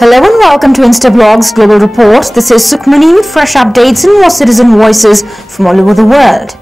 Hello and welcome to Instablogs Global Report. This is Sukmani with fresh updates and more citizen voices from all over the world.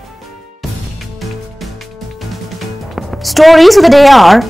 Stories of the day are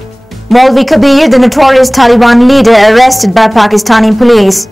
Maulvi Kabir, the notorious Taliban leader, arrested by Pakistani police.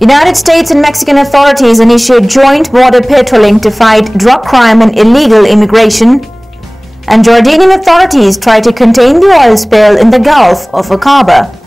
United States and Mexican authorities initiate joint border patrolling to fight drug crime and illegal immigration. And Jordanian authorities try to contain the oil spill in the Gulf of Aqaba.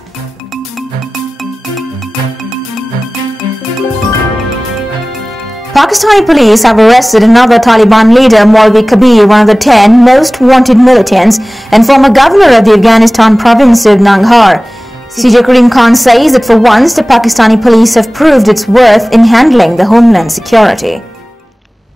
Pakistani police have arrested another Taliban leader, Maulvi Kabir, one of the 10 most wanted militants and former governor of the Afghanistan province of Nangarhar. CJ Karim Khan says that for once the Pakistani police have proved its worth in handling the homeland security.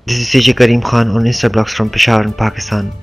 This is CJ Karim Khan on Instablogs from Peshawar in Pakistan.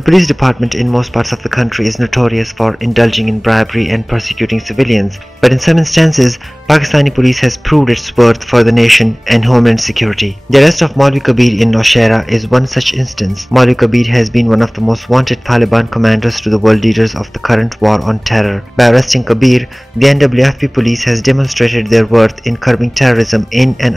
The police department in most parts of the country is notorious for indulging in bribery and persecuting civilians, but in some instances, Pakistani police has proved its worth for the nation and homeland security. The arrest of Maulvi Kabir in Nowshera is one such instance. Maulvi Kabir has been one of the most wanted Taliban commanders to the world leaders of the current war on terror. By arresting Kabir, the NWFP police has demonstrated their worth in curbing terrorism in and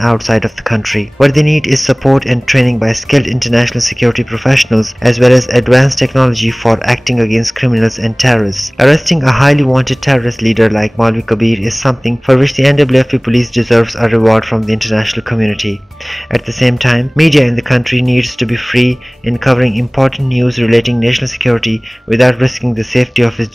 outside of the country. What they need is support and training by skilled international security professionals as well as advanced technology for acting against criminals and terrorists. Arresting a highly wanted terrorist leader like Maulvi Kabir is something for which the NWFP police deserves a reward from the international community. At the same time, media in the country needs to be free in covering important news relating national security without risking the safety of its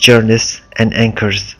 journalists and anchors.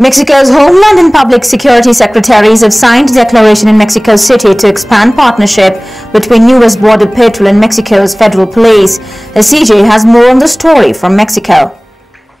Mexico's Homeland and Public Security Secretaries have signed a declaration in Mexico City to expand partnership between U.S. Border Patrol and Mexico's federal police. The CJ has more on the story from Mexico.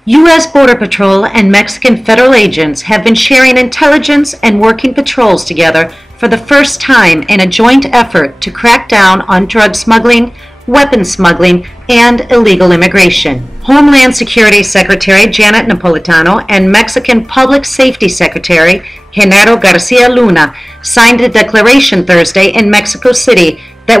U.S. Border Patrol and Mexican federal agents have been sharing intelligence and working patrols together for the first time in a joint effort to crack down on drug smuggling, weapons smuggling, and illegal immigration. Homeland Security Secretary Janet Napolitano and Mexican Public Safety Secretary Genaro Garcia Luna signed a declaration Thursday in Mexico City that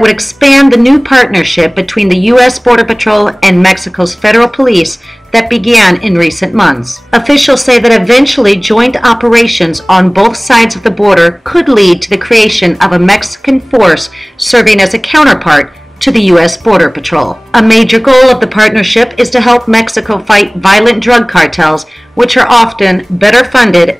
would expand the new partnership between the U.S. Border Patrol and Mexico's federal police that began in recent months. Officials say that eventually joint operations on both sides of the border could lead to the creation of a Mexican force serving as a counterpart to the U.S. Border Patrol. A major goal of the partnership is to help Mexico fight violent drug cartels, which are often better funded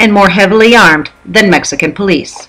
and more heavily armed than Mexican police.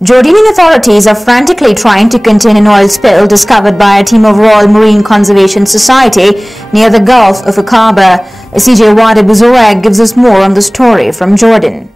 Jordanian authorities are frantically trying to contain an oil spill discovered by a team of Royal Marine Conservation Society near the Gulf of Aqaba. CJ Wade Buzureg gives us more on the story from Jordan.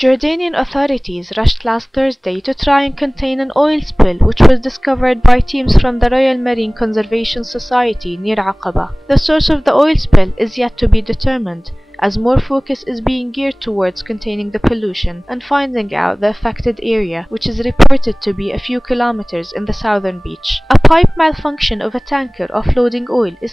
Jordanian authorities rushed last Thursday to try and contain an oil spill which was discovered by teams from the Royal Marine Conservation Society near Aqaba. The source of the oil spill is yet to be determined, as more focus is being geared towards containing the pollution and finding out the affected area, which is reported to be a few kilometers in the southern beach. A pipe malfunction of a tanker offloading oil is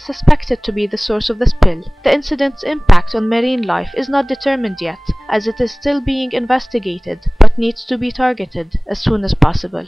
suspected to be the source of the spill. The incident's impact on marine life is not determined yet, as it is still being investigated, but needs to be targeted as soon as possible.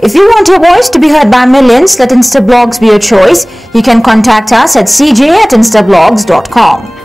If you want your voice to be heard by millions, let Instablogs be your choice. You can contact us at cj at instablogs.com.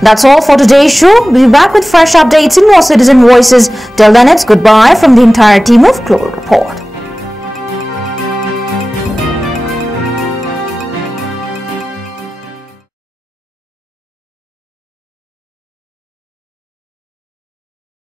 That's all for today's show. We'll be back with fresh updates and more citizen voices. Till then, it's goodbye from the entire team of Global Report.